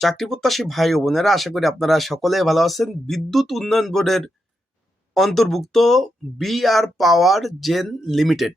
চাকরি প্রত্যাশী ভাই ও বোনেরা, আশা করি আপনারা সকলে ভালো আছেন। বিদ্যুৎ উন্নয়ন বোর্ডের অন্তর্ভুক্ত বিআর পাওয়ার জেন লিমিটেড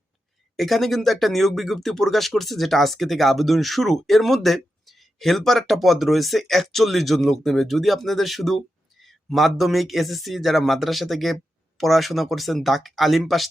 এখানে কিন্তু একটা নিয়োগ বিজ্ঞপ্তি প্রকাশ করছে, যেটা আজকে থেকে আবেদন শুরু। এর মধ্যে হেল্পার একটা পদ রয়েছে, একচল্লিশ জন লোক নেবে। যদি আপনাদের শুধু মাধ্যমিক এসএসসি যারা মাদ্রাসা থেকে পড়াশোনা করছেন দাখ আলিম পাস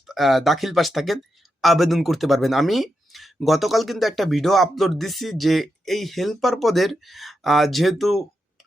দাখিল পাস থাকেন, আবেদন করতে পারবেন। আমি গতকাল কিন্তু একটা ভিডিও আপলোড দিছি যে এই হেল্পার পদের যেহেতু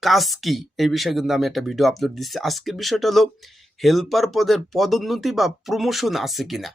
কাজ কি, এই বিষয়ে কিন্তু আমি একটা ভিডিও আপলোড দিচ্ছি আজকের বিষয়টা হলো হেল্পার পদের পদোন্নতি বা প্রমোশন আছে কিনা?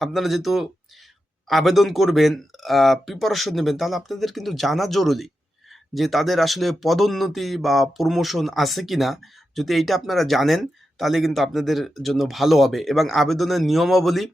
আপনারা যেহেতু আবেদন করবেন প্রিপারেশন নেবেন, তাহলে আপনাদের কিন্তু জানা জরুরি যে তাদের আসলে পদোন্নতি বা প্রমোশন আছে কিনা। যদি এইটা আপনারা জানেন, তাহলে কিন্তু আপনাদের জন্য ভালো হবে। এবং আবেদনের নিয়মাবলী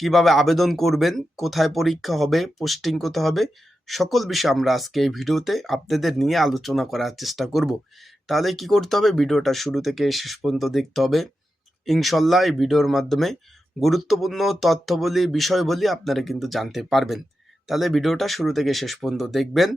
কীভাবে আবেদন করবেন, কোথায় পরীক্ষা হবে, পোস্টিং কোথায় হবে, সকল বিষয় আমরা আজকে এই ভিডিওতে আপনাদের নিয়ে আলোচনা করার চেষ্টা করব। তাহলে কি করতে হবে? ভিডিওটা শুরু থেকে শেষ পর্যন্ত দেখতে হবে। ইনশাল্লাহ এই ভিডিওর মাধ্যমে গুরুত্বপূর্ণ তথ্যবলী, বিষয়বলী আপনারা কিন্তু জানতে পারবেন। তাহলে ভিডিওটা শুরু থেকে শেষ পর্যন্ত দেখবেন।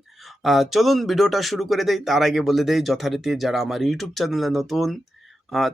চলুন ভিডিওটা শুরু করে দেই। তার আগে বলে দেই, যথারীতি যারা আমার ইউটিউব চ্যানেলে নতুন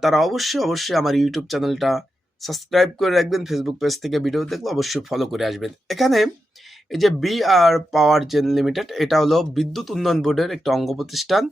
তারা অবশ্যই অবশ্যই আমার ইউটিউব চ্যানেলটা সাবস্ক্রাইব করে রাখবেন ফেসবুক পেজ থেকে ভিডিও দেখলে অবশ্যই ফলো করে আসবেন। এখানে এই যে B R power gen limited এটা হলো বিদ্যুৎ উন্নয়ন বোর্ডের একটা অঙ্গ প্রতিষ্ঠান,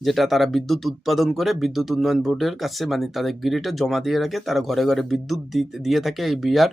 যেটা তারা বিদ্যুৎ উৎপাদন করে, বিদ্যুৎ উন্নয়ন বোর্ডের কাছে মানে তাদের গ্রিডে জমা দিয়ে রাখে, তারা ঘরে ঘরে বিদ্যুৎ দিয়ে থাকে এই বিআর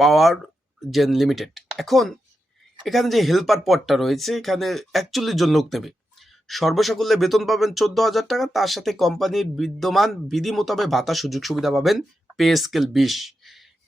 পাওয়ার জেন লিমিটেড এখন এখানে যে হেল্পার পদটা রয়েছে, এখানে একচল্লিশ জন লোক নেবে। সর্বসাকুল্যে বেতন পাবেন চোদ্দ হাজার টাকা, তার সাথে কোম্পানির বিদ্যমান বিধি মোতাবেক ভাতা সুযোগ সুবিধা পাবেন পে স্কেল বিশ।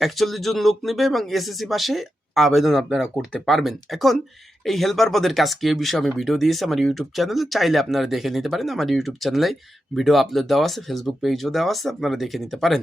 একচল্লিশ জন লোক নেবে এবং এসএসসি পাশে আবেদন আপনারা করতে পারবেন। এখন এই হেল্পার পদের কাজ কি? এই বিষয়ে আমি ভিডিও দিয়েছি আমার ইউটিউব চ্যানেলে চাইলে আপনারা দেখে নিতে পারেন। আমার ইউটিউব চ্যানেলে ভিডিও আপলোড দেওয়া আছে ফেসবুক পেজও দেওয়া আছে, আপনারা দেখে নিতে পারেন।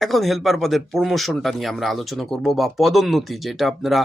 এখন হেল্পার পদের প্রমোশনটা নিয়ে আমরা আলোচনা করব বা পদোন্নতি যেটা আপনারা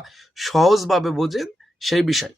সহজভাবে বোঝেন সেই বিষয়।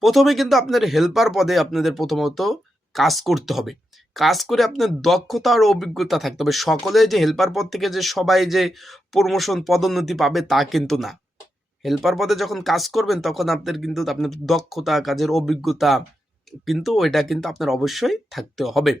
প্রথমে কিন্তু আপনার হেল্পার পদে আপনাদের প্রথমত কাজ করতে হবে। কাজ করে আপনার দক্ষতা আর অভিজ্ঞতা থাকতে হবে। সকলে যে হেল্পার পদ থেকে যে সবাই যে প্রমোশন পদোন্নতি পাবে তা কিন্তু না। হেল্পার পদে যখন কাজ করবেন, তখন আপনার কিন্তু আপনার দক্ষতা, কাজের অভিজ্ঞতা কিন্তু ওইটা কিন্তু আপনার অবশ্যই থাকতে হবে।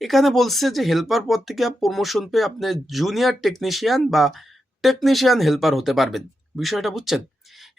এখানে বলছে যে হেল্পার পদ থেকে প্রমোশন পেয়ে আপনি জুনিয়র টেকনিশিয়ান বা টেকনিশিয়ান হেল্পার হতে পারবেন। বিষয়টা বুঝছেন?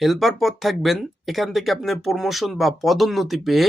হেল্পার পদ থাকবেন। এখান থেকে আপনি প্রমোশন বা পদোন্নতি পেয়ে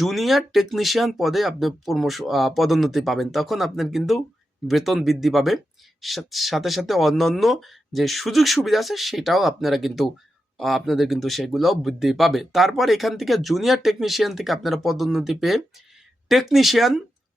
জুনিয়র টেকনিশিয়ান পদে আপনি প্রমোশন পদোন্নতি পাবেন। তখন আপনার কিন্তু বেতন বৃদ্ধি পাবে। সাথে সাথে অন্যান্য যে সুযোগ সুবিধা আছে, সেটাও আপনারা কিন্তু আপনাদের কিন্তু সেগুলো বৃদ্ধি পাবে। তারপর এখান থেকে জুনিয়র টেকনিশিয়ান থেকে আপনারা পদোন্নতি পেয়ে টেকনিশিয়ান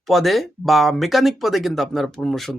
পদে বা মেকানিক পদে কিন্তু আপনারা প্রমোশন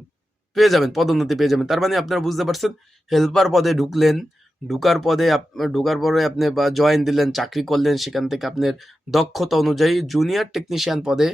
পেয়ে যাবেন, পদোন্নতি পেয়ে যাবেন। তার মানে আপনারা বুঝতে পারছেন, হেল্পার পদে ঢুকলেন ঢুকার পদে ঢুকার পরে আপনি বা জয়েন দিলেন, চাকরি করলেন, সেখান থেকে আপনার দক্ষতা অনুযায়ী জুনিয়র টেকনিশিয়ান পদে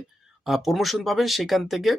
প্রমোশন পাবেন। সেখান থেকে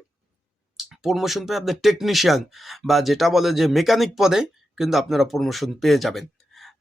প্রমোশন পেয়ে আপনার টেকনিশিয়ান বা যেটা বলে যে মেকানিক পদে কিন্তু আপনারা প্রমোশন পেয়ে যাবেন।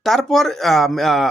তারপর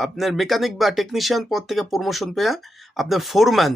আপনার মেকানিক বা টেকনিশিয়ান পদ থেকে প্রমোশন পেয়ে আপনার ফোরম্যান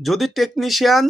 যদি টেকনিশিয়ান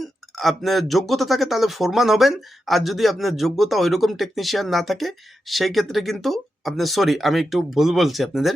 আপনার যোগ্যতা থাকে তাহলে ফোরম্যান হবেন। আর যদি আপনার যোগ্যতা ওইরকম টেকনিশিয়ান না থাকে, সেই ক্ষেত্রে কিন্তু আপনার সরি আমি একটু ভুল বলছি আপনাদের।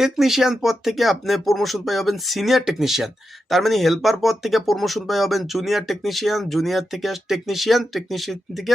টেকনিশিয়ান পদ থেকে আপনি প্রমোশন পাই হবেন সিনিয়র টেকনিশিয়ান তার মানে হেল্পার পদ থেকে প্রমোশন পাই হবেন জুনিয়র টেকনিশিয়ান জুনিয়র থেকে টেকনিশিয়ান টেকনিশিয়ান থেকে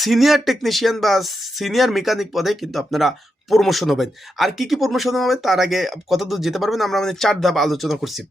সিনিয়র টেকনিশিয়ান বা সিনিয়র মেকানিক পদে কিন্তু আপনারা প্রমোশন হবেন। আর কি কি প্রমোশন হবে তার আগে কত দূর যেতে পারবেন আমরা মানে চার ধাপ আলোচনা করছি।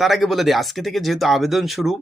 তার আগে বলে দিই, আজকে থেকে যেহেতু আবেদন শুরু,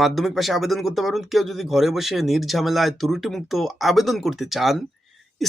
মাধ্যমিক পাশে আবেদন করতে পারবেন। কেউ যদি ঘরে বসে নির্ঝামেলায় ত্রুটিমুক্ত আবেদন করতে চান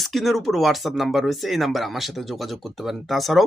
স্ক্রিনের উপর হোয়াটসঅ্যাপ নাম্বার রয়েছে, এই নাম্বারে আমার সাথে যোগাযোগ করতে পারেন। তাছাড়াও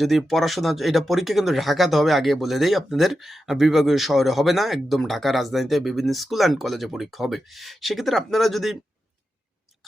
যদি পড়াশোনা, এটা পরীক্ষা কিন্তু ঢাকাতে হবে, আগে বলে দেই আপনাদের বিভাগীয় শহরে হবে না, একদম ঢাকা রাজধানীতে বিভিন্ন স্কুল অ্যান্ড কলেজে পরীক্ষা হবে। সেক্ষেত্রে আপনারা যদি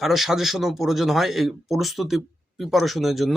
কারও সাজেশনও প্রয়োজন হয়, এই প্রস্তুতি প্রিপারেশনের জন্য।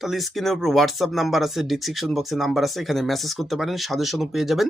তাহলে স্ক্রিনের উপর হোয়াটসঅ্যাপ নাম্বার আছে ডিসক্রিপশন বক্সে নাম্বার আছে, এখানে মেসেজ করতে পারেন সাজেশনও পেয়ে যাবেন।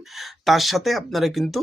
তার সাথে আপনারা কিন্তু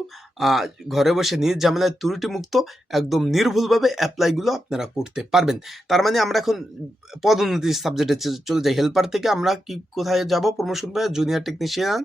ঘরে বসে নিজ ঝামেলায় ত্রুটিমুক্ত, একদম নির্ভুলভাবে অ্যাপ্লাইগুলো আপনারা করতে পারবেন। তার মানে আমরা এখন পদোন্নতি সাবজেক্টে চলে যাই। হেল্পার থেকে আমরা কি, কোথায় যাব? প্রমোশন পাই জুনিয়র টেকনিশিয়ান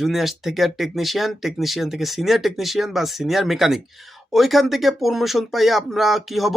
জুনিয়র থেকে টেকনিশিয়ান টেকনিশিয়ান থেকে সিনিয়র টেকনিশিয়ান বা সিনিয়র মেকানিক ওইখান থেকে প্রমোশন পাইয়া আমরা কি হব?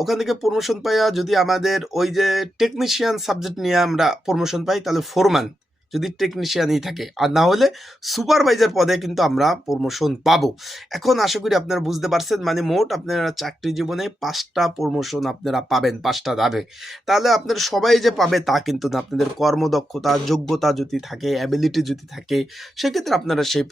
ওখান থেকে প্রমোশন পাইয়া যদি আমাদের ওই যে টেকনিশিয়ান সাবজেক্ট নিয়ে আমরা প্রমোশন পাই, তাহলে ফোরম্যান যদি টেকনিশিয়ানই থাকে। আর না হলে সুপারভাইজার পদে কিন্তু আমরা প্রমোশন পাবো। এখন আশা করি আপনারা বুঝতে পারছেন মানে মোট আপনারা চাকরি জীবনে পাঁচটা প্রমোশন আপনারা পাবেন, পাঁচটা দাবে তাহলে আপনারা সবাই যে পাবে তা কিন্তু না। আপনাদের কর্মদক্ষতা, যোগ্যতা যদি থাকে অ্যাবিলিটি যদি থাকে, সেক্ষেত্রে আপনারা সেই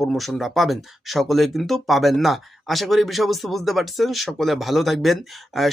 প্রমোশনটা পাবেন। সকলে কিন্তু পাবেন না। আশা করি বিষয়বস্তু বুঝতে পারছেন। সকলে ভালো থাকবেন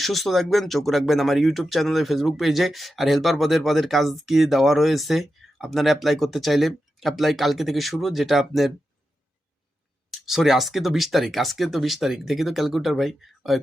সুস্থ থাকবেন, চোখ রাখবেন আমার ইউটিউব চ্যানেলে ফেসবুক পেজে আর হেল্পার পদের পদের কাজ কি দেওয়া রয়েছে? আপনারা অ্যাপ্লাই করতে চাইলে অ্যাপ্লাই কালকে থেকে শুরু, যেটা আপনার সরি আজকে তো বিশ তারিখ, আজকে তো বিশ তারিখ, দেখি তো ক্যালকুলেটার ভাই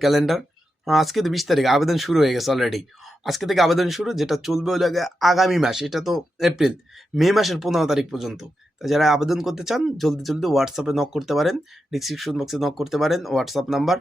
ক্যালেন্ডার হ্যাঁ আজকে তো বিশ তারিখ, আবেদন শুরু হয়ে গেছে অলরেডি আজকে থেকে আবেদন শুরু, যেটা চলবে হলো আগামী মাস, এটা তো এপ্রিল মে মাসের পনেরো তারিখ পর্যন্ত। যারা আবেদন করতে চান, জলদি জলদি হোয়াটসঅ্যাপে নক করতে পারেন ডিসক্রিপশন বক্সে নক করতে পারেন হোয়াটসঅ্যাপ নাম্বার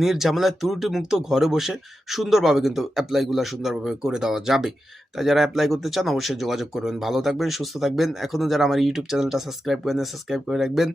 নির্ঝামেলায় ত্রুটি মুক্ত ঘরে বসে সুন্দরভাবে কিন্তু অ্যাপ্লাইগুলো সুন্দরভাবে করে দেওয়া যাবে। তাই যারা অ্যাপ্লাই করতে চান, অবশ্যই যোগাযোগ করবেন। ভালো থাকবেন, সুস্থ থাকবেন। এখনও যারা আমার ইউটিউব চ্যানেলটা সাবস্ক্রাইব করেন সাবস্ক্রাইব করে রাখবেন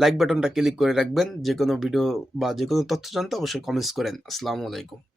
লাইক বাটনটা ক্লিক করে রাখবেন। যে কোনো ভিডিও বা যে কোনো তথ্য জানতে অবশ্যই কমেন্টস করেন। আসসালামু আলাইকুম।